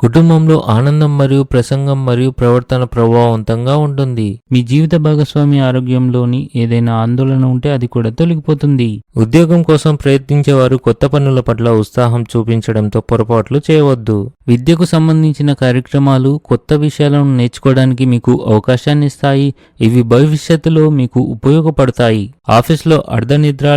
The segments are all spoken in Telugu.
కుటుంబంలో ఆనందం మరియు ప్రసంగం మరియు ప్రవర్తన ప్రభావవంతంగా ఉంటుంది. మీ జీవిత భాగస్వామి ఆరోగ్యంలోని ఏదైనా ఆందోళన ఉంటే అది కూడా తొలగిపోతుంది. ఉద్యోగం కోసం ప్రయత్నించేవారు కొత్త పనుల పట్ల ఉత్సాహం చూపించడంతో పొరపాట్లు చేయవద్దు. విద్యకు సంబంధించిన కార్యక్రమాలు కొత్త విషయాలను నేర్చుకోవడానికి మీకు అవకాశాన్ని ఇస్తాయి. ఇవి భవిష్యత్తులో మీకు ఉపయోగపడతాయి. ఆఫీస్లో అర్ధనిద్ర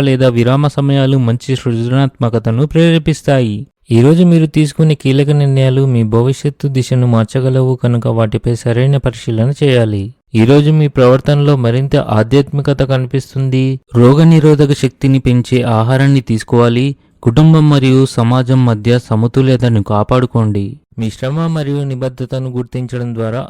లేదా విరామ సమయాలు మంచి సృజనాత్మకతను ప్రేరేపిస్తాయి. ఈరోజు మీరు తీసుకునే కీలక నిర్ణయాలు మీ భవిష్యత్తు దిశను మార్చగలవు కనుక వాటిపై సరైన పరిశీలన చేయాలి. ఈరోజు మీ ప్రవర్తనలో మరింత ఆధ్యాత్మికత కనిపిస్తుంది. రోగనిరోధక శక్తిని పెంచే ఆహారాన్ని తీసుకోవాలి. కుటుంబం మరియు సమాజం మధ్య సమతుల్యతను కాపాడుకోండి. మీ శ్రమ మరియు నిబద్ధతను గుర్తించడం ద్వారా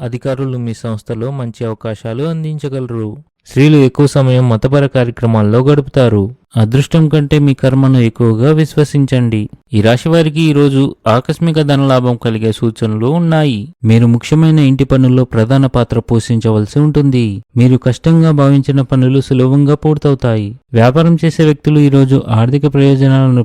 అధికారులు మీ సంస్థలో మంచి అవకాశాలు అందించగలరు. స్త్రీలు ఎక్కువ సమయం మతపర కార్యక్రమాల్లో గడుపుతారు. అదృష్టం కంటే మీ కర్మను ఎక్కువగా విశ్వసించండి. ఈ రాశి వారికి ఈరోజు ఆకస్మిక ధనలాభం కలిగే సూచనలు ఉన్నాయి. మీరు ముఖ్యమైన ఇంటి పనుల్లో ప్రధాన పాత్ర పోషించవలసి ఉంటుంది. మీరు కష్టంగా భావించిన పనులు సులభంగా పూర్తవుతాయి. వ్యాపారం చేసే వ్యక్తులు ఈరోజు ఆర్థిక ప్రయోజనాలను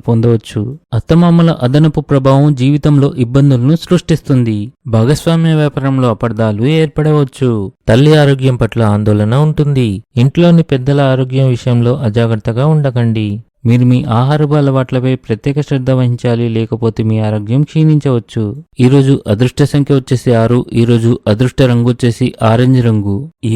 పొందవచ్చు. అత్తమామల అదనపు ప్రభావం జీవితంలో ఇబ్బందులను సృష్టిస్తుంది. భాగస్వామ్య వ్యాపారంలో అపార్థాలు ఏర్పడవచ్చు. తల్లి ఆరోగ్యం పట్ల ఆందోళన ఉంటుంది. ఇంట్లోని పెద్దల ఆరోగ్యం విషయంలో అజాగ్రత్తగా ఉండకండి మీరు మీ ఆహారపు అలవాట్లపై ప్రత్యేక శ్రద్ధ వహించాలి లేకపోతే మీ ఆరోగ్యం క్షీణించవచ్చు. ఈరోజు అదృష్ట సంఖ్య వచ్చేసి ఆరు ఈరోజు అదృష్ట రంగు వచ్చేసి ఆరెంజ్ రంగు. ఈ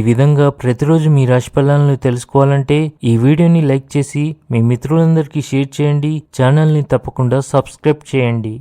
విధంగా ప్రతిరోజు మీ రాశి ఫలాలను తెలుసుకోవాలంటే ఈ వీడియోని లైక్ చేసి మీ మిత్రులందరికీ షేర్ చేయండి ఛానల్ని తప్పకుండా సబ్స్క్రైబ్ చేయండి.